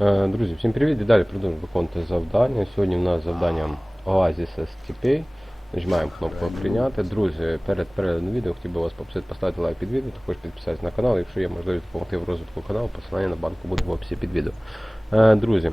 Е, Друзі, всім привіт далі продовжуємо виконувати завдання. Сьогодні у нас завдання Oasis STP. Нажимаємо кнопку прийняти. Друзі, перед переглядом відео хотів би вас попросити поставити лайк під відео, також підписатися на канал, якщо є можливість допомогти в розвитку каналу, посилання на банку буде в описі під відео. Е, Друзі,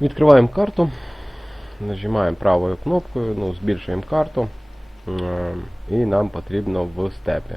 відкриваємо карту, нажимаємо правою кнопкою, ну, збільшуємо карту. І нам потрібно в степі.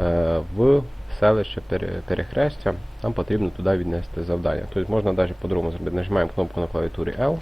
Е, В селище Перехрестя, нам потрібно туди віднести завдання. Тобто можна навіть по-другому зробити. Нажимаємо кнопку на клавіатурі L.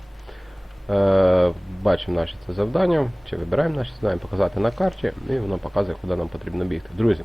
Е, бачимо наше це завдання, чи вибираємо наше завдання, показати на карті, і воно показує, куди нам потрібно бігти. Друзі,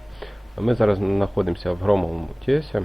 ми зараз знаходимося в громовому тєсі.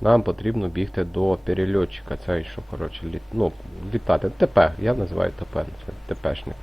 Нам потрібно бігти до перельотчика. Це що, коротше, літ, ну, літати. ТП, я називаю ТП, це ТПшник.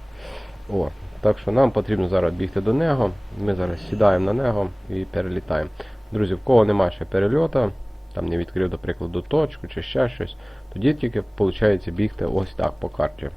О, так що нам потрібно зараз бігти до нього. Ми зараз сідаємо на нього і перелітаємо. Друзі, в кого немає ще перельота, там не відкрив, до прикладу, точку чи ще щось, тоді тільки виходить бігти ось так по карті.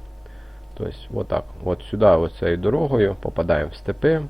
Тобто, отак. От сюди, ось цією дорогою, попадаємо в степи.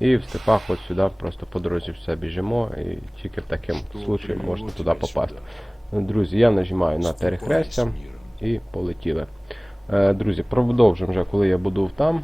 І в степах от сюди просто по дорозі все біжимо, і тільки в таким случаї можна туди попасти. Друзі, я нажимаю на перехрестя і полетіли. Е, Друзі, продовжимо вже, коли я буду там.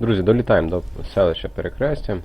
Друзі, долітаємо до селища Перехрестя.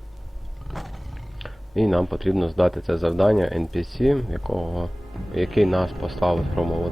І нам потрібно здати це завдання NPC, якого, який нас послав з Громового.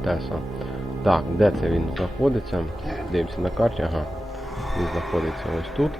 Так, де це він знаходиться? Дивимося на карті, ага. Він знаходиться ось тут.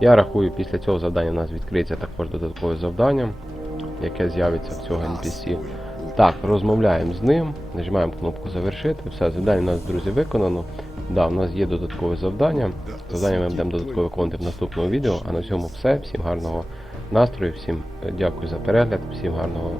Я рахую, після цього завдання у нас відкриється також додаткове завдання, яке з'явиться в цього NPC. Так, розмовляємо з ним, нажимаємо кнопку завершити. Все, завдання у нас, друзі, виконано. Да, у нас є додаткове завдання. Завдання ми будемо додатково виконувати в наступному відео. А на цьому все. Всім гарного настрою, всім е, дякую за перегляд, всім гарного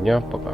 дня, пока.